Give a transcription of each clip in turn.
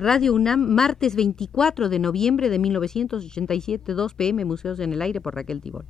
Radio UNAM, martes 24 de noviembre de 1987, 2 pm, Museos en el Aire por Raquel Tibol.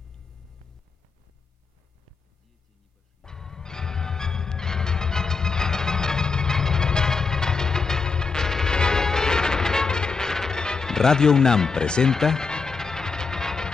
Radio UNAM presenta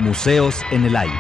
Museos en el Aire.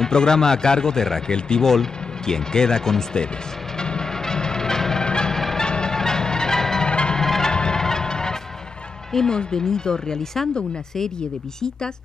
Un programa a cargo de Raquel Tibol, quien queda con ustedes. Hemos venido realizando una serie de visitas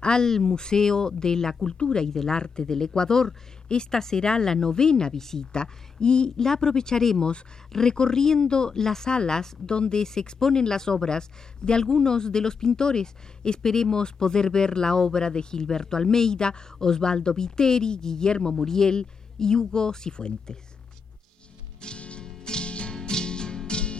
al Museo de la Cultura y del Arte del Ecuador. Esta será la novena visita y la aprovecharemos recorriendo las salas donde se exponen las obras de algunos de los pintores. Esperemos poder ver la obra de Gilberto Almeida, Osvaldo Viteri, Guillermo Muriel y Hugo Cifuentes.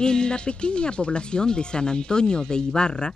En la pequeña población de San Antonio de Ibarra,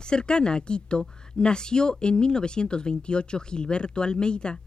cercana a Quito, nació en 1928 Gilberto Almeida,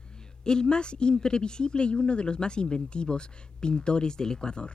el más imprevisible y uno de los más inventivos pintores del Ecuador.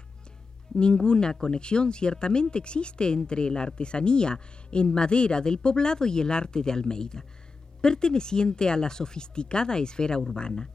Ninguna conexión ciertamente existe entre la artesanía en madera del poblado y el arte de Almeida, perteneciente a la sofisticada esfera urbana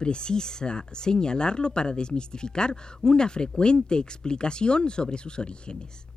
precisa señalarlo para desmistificar una frecuente explicación sobre sus orígenes.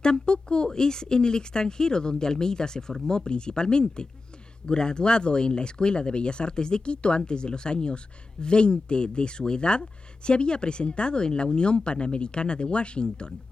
Tampoco es en el extranjero donde Almeida se formó principalmente. Graduado en la Escuela de Bellas Artes de Quito antes de los años 20 de su edad, se había presentado en la Unión Panamericana de Washington.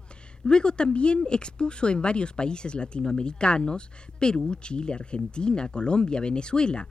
Luego también expuso en varios países latinoamericanos, Perú, Chile, Argentina, Colombia, Venezuela,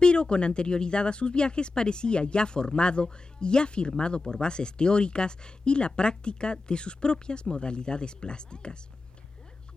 pero con anterioridad a sus viajes parecía ya formado y afirmado por bases teóricas y la práctica de sus propias modalidades plásticas.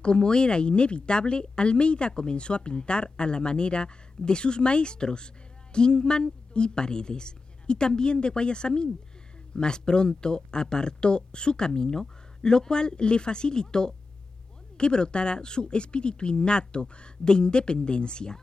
Como era inevitable, Almeida comenzó a pintar a la manera de sus maestros, Kingman y Paredes, y también de Guayasamín. Más pronto apartó su camino, lo cual le facilitó que brotara su espíritu innato de independencia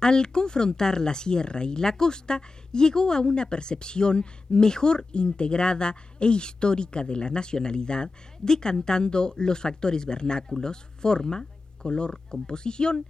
al confrontar la sierra y la costa, llegó a una percepción mejor integrada e histórica de la nacionalidad, decantando los factores vernáculos, forma, color, composición,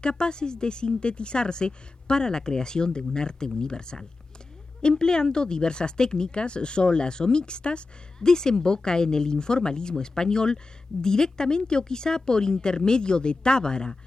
capaces de sintetizarse para la creación de un arte universal. Empleando diversas técnicas, solas o mixtas, desemboca en el informalismo español directamente o quizá por intermedio de Tábara,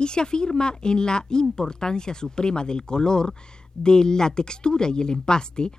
y se afirma en la importancia suprema del color, de la textura y el empaste,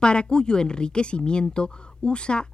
para cuyo enriquecimiento usa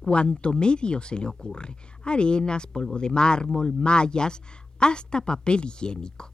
cuanto medio se le ocurre, arenas, polvo de mármol, mallas, hasta papel higiénico.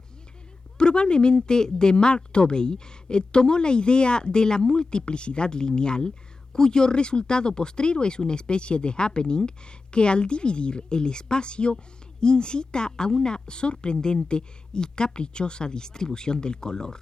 Probablemente de Mark Tobey eh, tomó la idea de la multiplicidad lineal, cuyo resultado postrero es una especie de happening que al dividir el espacio incita a una sorprendente y caprichosa distribución del color.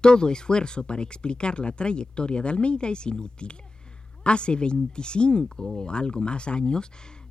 Todo esfuerzo para explicar la trayectoria de Almeida es inútil. Hace 25 o algo más años,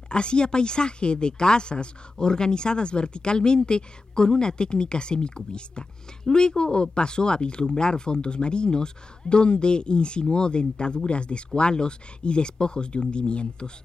hacía paisaje de casas organizadas verticalmente con una técnica semicubista. Luego pasó a vislumbrar fondos marinos, donde insinuó dentaduras de escualos y despojos de hundimientos.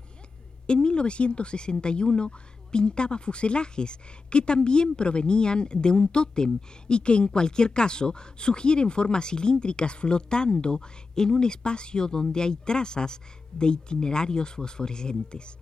En 1961 pintaba fuselajes que también provenían de un tótem y que en cualquier caso sugieren formas cilíndricas flotando en un espacio donde hay trazas de itinerarios fosforescentes.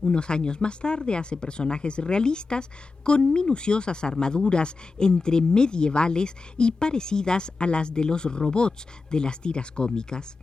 Unos años más tarde hace personajes realistas con minuciosas armaduras entre medievales y parecidas a las de los robots de las tiras cómicas.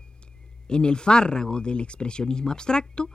En el fárrago del expresionismo abstracto,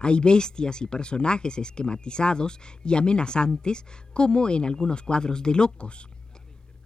hay bestias y personajes esquematizados y amenazantes como en algunos cuadros de locos.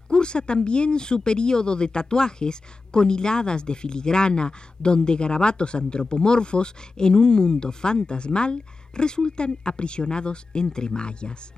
Cursa también su período de tatuajes con hiladas de filigrana, donde garabatos antropomorfos en un mundo fantasmal resultan aprisionados entre mallas.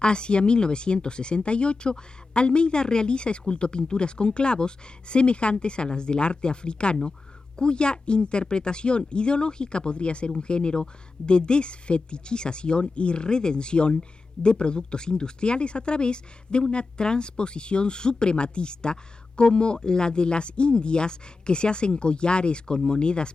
Hacia 1968, Almeida realiza escultopinturas con clavos semejantes a las del arte africano, cuya interpretación ideológica podría ser un género de desfetichización y redención de productos industriales a través de una transposición suprematista como la de las indias que se hacen collares con monedas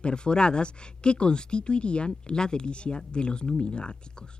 perforadas que constituirían la delicia de los numismáticos.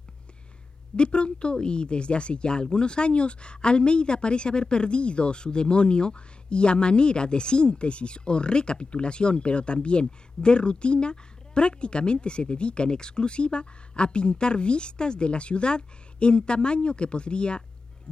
De pronto, y desde hace ya algunos años, Almeida parece haber perdido su demonio y a manera de síntesis o recapitulación, pero también de rutina, prácticamente se dedica en exclusiva a pintar vistas de la ciudad en tamaño que podría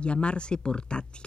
llamarse portátil.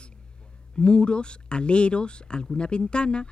Muros, aleros, alguna ventana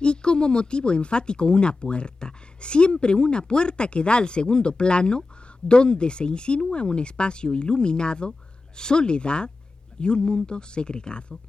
y como motivo enfático una puerta, siempre una puerta que da al segundo plano donde se insinúa un espacio iluminado, soledad y un mundo segregado.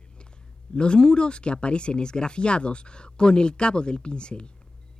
Los muros que aparecen esgrafiados con el cabo del pincel.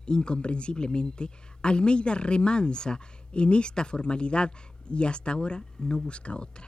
Incomprensiblemente, Almeida remansa en esta formalidad y hasta ahora no busca otra.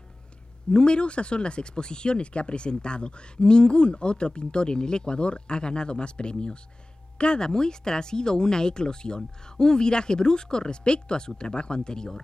Numerosas son las exposiciones que ha presentado. Ningún otro pintor en el Ecuador ha ganado más premios. Cada muestra ha sido una eclosión, un viraje brusco respecto a su trabajo anterior.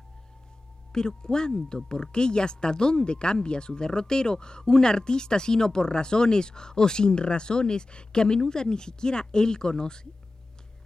Pero ¿cuándo, por qué y hasta dónde cambia su derrotero un artista sino por razones o sin razones que a menudo ni siquiera él conoce?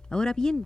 Ahora bien,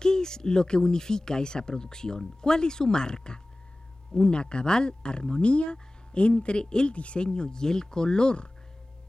¿qué es lo que unifica esa producción? ¿Cuál es su marca? Una cabal armonía entre el diseño y el color,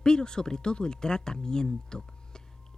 pero sobre todo el tratamiento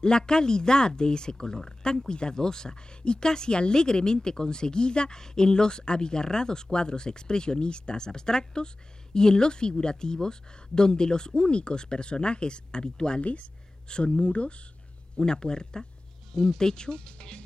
la calidad de ese color, tan cuidadosa y casi alegremente conseguida en los abigarrados cuadros expresionistas abstractos y en los figurativos, donde los únicos personajes habituales son muros, una puerta, un techo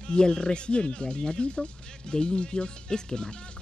y el reciente añadido de indios esquemáticos.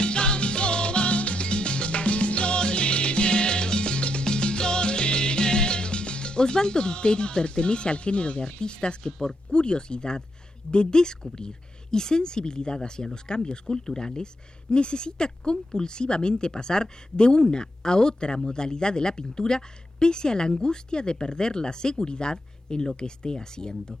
Osvaldo Viteri pertenece al género de artistas que por curiosidad de descubrir y sensibilidad hacia los cambios culturales, necesita compulsivamente pasar de una a otra modalidad de la pintura pese a la angustia de perder la seguridad en lo que esté haciendo.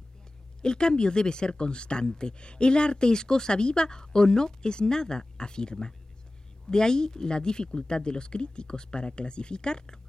El cambio debe ser constante. El arte es cosa viva o no es nada, afirma. De ahí la dificultad de los críticos para clasificarlo.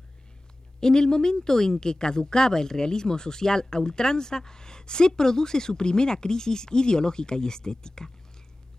En el momento en que caducaba el realismo social a ultranza, se produce su primera crisis ideológica y estética.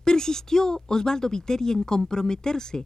Persistió Osvaldo Viteri en comprometerse,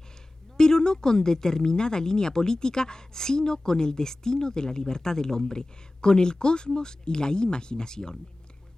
pero no con determinada línea política, sino con el destino de la libertad del hombre, con el cosmos y la imaginación.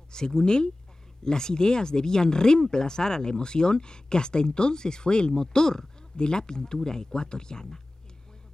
Según él, las ideas debían reemplazar a la emoción que hasta entonces fue el motor de la pintura ecuatoriana.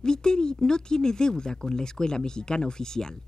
Viteri no tiene deuda con la escuela mexicana oficial.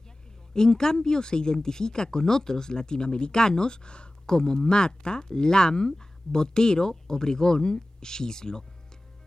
En cambio, se identifica con otros latinoamericanos como Mata, Lam, Botero, Obregón, Chislo.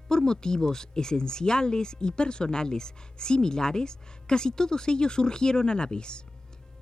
Por motivos esenciales y personales similares, casi todos ellos surgieron a la vez.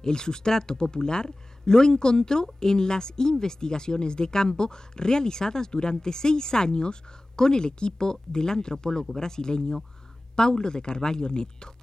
El sustrato popular lo encontró en las investigaciones de campo realizadas durante seis años con el equipo del antropólogo brasileño Paulo de Carvalho Neto,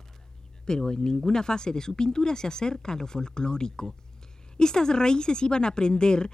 pero en ninguna fase de su pintura se acerca a lo folclórico. Estas raíces iban a aprender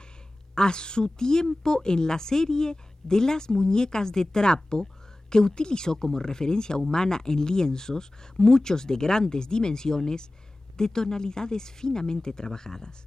a su tiempo en la serie de las muñecas de trapo que utilizó como referencia humana en lienzos, muchos de grandes dimensiones, de tonalidades finamente trabajadas.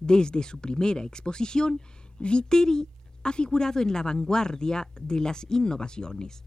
Desde su primera exposición, Viteri ha figurado en la vanguardia de las innovaciones.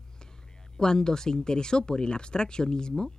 Cuando se interesó por el abstraccionismo,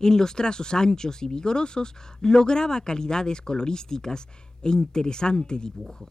en los trazos anchos y vigorosos lograba calidades colorísticas e interesante dibujo.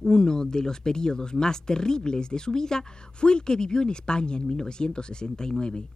Uno de los periodos más terribles de su vida fue el que vivió en España en 1969.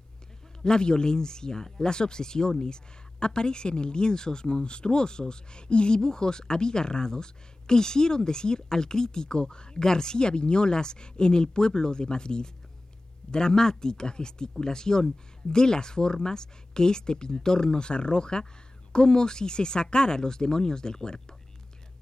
La violencia, las obsesiones, aparecen en lienzos monstruosos y dibujos abigarrados que hicieron decir al crítico García Viñolas en el pueblo de Madrid. Dramática gesticulación de las formas que este pintor nos arroja como si se sacara los demonios del cuerpo.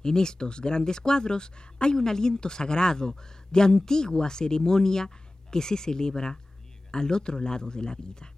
En estos grandes cuadros hay un aliento sagrado de antigua ceremonia que se celebra al otro lado de la vida.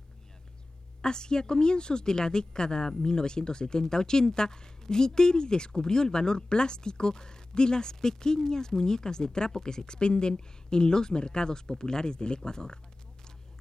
Hacia comienzos de la década 1970-80, Viteri descubrió el valor plástico de las pequeñas muñecas de trapo que se expenden en los mercados populares del Ecuador.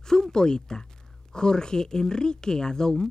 Fue un poeta, Jorge Enrique Adoum,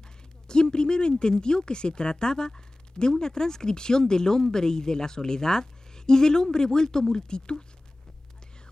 quien primero entendió que se trataba de una transcripción del hombre y de la soledad y del hombre vuelto multitud.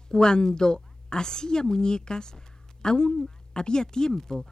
Cuando hacía muñecas, aún había tiempo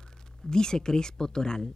dice Crespo Toral.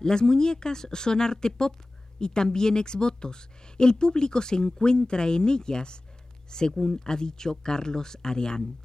Las muñecas son arte pop y también exvotos. El público se encuentra en ellas, según ha dicho Carlos Areán.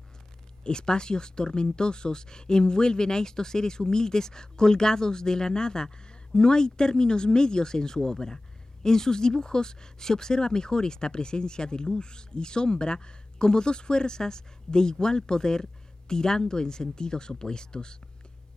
Espacios tormentosos envuelven a estos seres humildes colgados de la nada. No hay términos medios en su obra. En sus dibujos se observa mejor esta presencia de luz y sombra como dos fuerzas de igual poder tirando en sentidos opuestos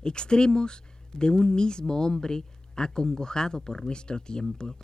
extremos de un mismo hombre acongojado por nuestro tiempo.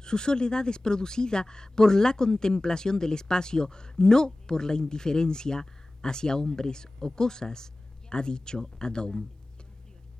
Su soledad es producida por la contemplación del espacio, no por la indiferencia hacia hombres o cosas, ha dicho Adom.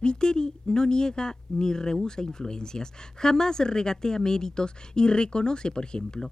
Viteri no niega ni rehúsa influencias, jamás regatea méritos y reconoce, por ejemplo,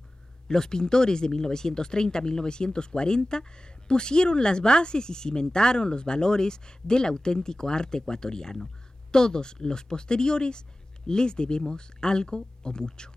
los pintores de 1930-1940 pusieron las bases y cimentaron los valores del auténtico arte ecuatoriano. Todos los posteriores les debemos algo o mucho.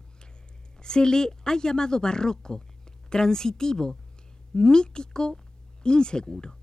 Se le ha llamado barroco, transitivo, mítico, inseguro.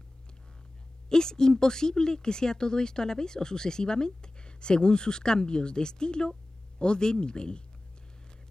Es imposible que sea todo esto a la vez o sucesivamente, según sus cambios de estilo o de nivel.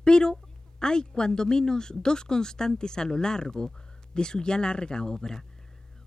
Pero hay cuando menos dos constantes a lo largo de su ya larga obra.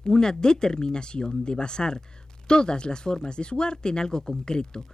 Una determinación de basar todas las formas de su arte en algo concreto.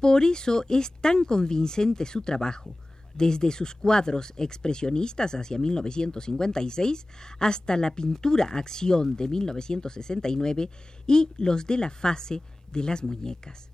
Por eso es tan convincente su trabajo, desde sus cuadros expresionistas hacia 1956 hasta la pintura acción de 1969 y los de la fase de las muñecas.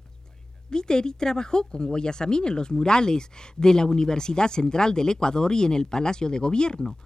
Viteri trabajó con Guayasamín en los murales de la Universidad Central del Ecuador y en el Palacio de Gobierno.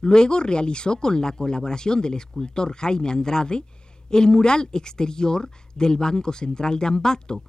Luego realizó con la colaboración del escultor Jaime Andrade el mural exterior del Banco Central de Ambato.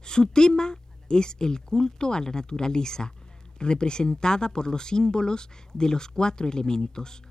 Su tema es el culto a la naturaleza, representada por los símbolos de los cuatro elementos.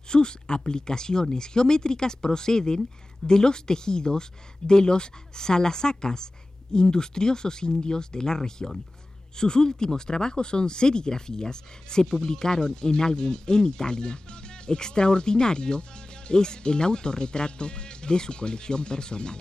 Sus aplicaciones geométricas proceden de los tejidos de los salasacas industriosos indios de la región. Sus últimos trabajos son serigrafías, se publicaron en álbum en Italia. Extraordinario es el autorretrato de su colección personal.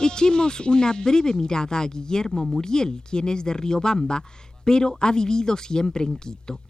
Echemos una breve mirada a Guillermo Muriel, quien es de Riobamba, pero ha vivido siempre en Quito.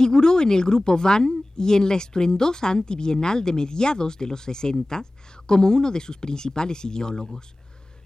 Figuró en el grupo Van y en la estruendosa antibienal de mediados de los 60 como uno de sus principales ideólogos.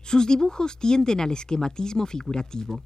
Sus dibujos tienden al esquematismo figurativo.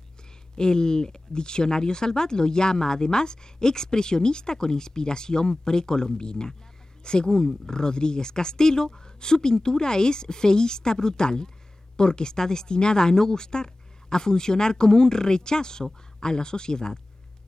El diccionario Salvat lo llama además expresionista con inspiración precolombina. Según Rodríguez Castelo, su pintura es feísta brutal porque está destinada a no gustar, a funcionar como un rechazo a la sociedad,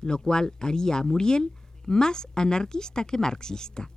lo cual haría a Muriel más anarquista que marxista.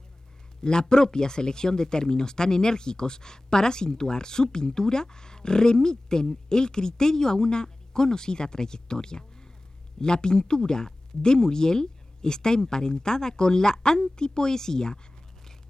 La propia selección de términos tan enérgicos para acentuar su pintura remiten el criterio a una conocida trayectoria. La pintura de Muriel está emparentada con la antipoesía,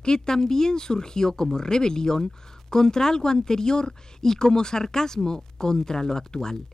que también surgió como rebelión contra algo anterior y como sarcasmo contra lo actual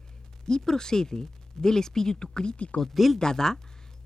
y procede del espíritu crítico del Dada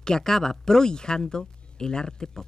que acaba prohijando el arte pop.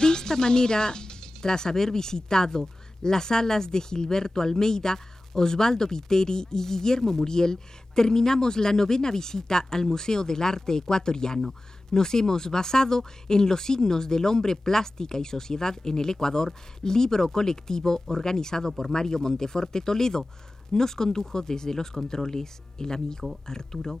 De esta manera, tras haber visitado las salas de Gilberto Almeida, Osvaldo Viteri y Guillermo Muriel, terminamos la novena visita al Museo del Arte Ecuatoriano. Nos hemos basado en Los signos del hombre, plástica y sociedad en el Ecuador, libro colectivo organizado por Mario Monteforte Toledo. Nos condujo desde los controles el amigo Arturo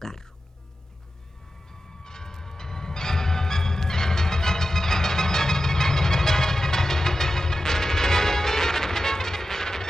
Garro.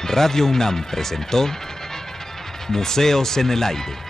Radio UNAM presentó Museos en el Aire.